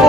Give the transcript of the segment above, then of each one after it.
어,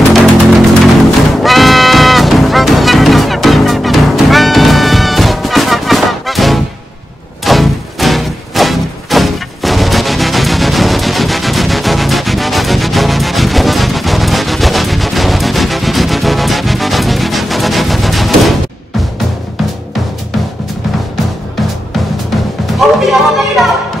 Hope you all made up.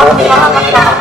Orang-orang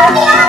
Happy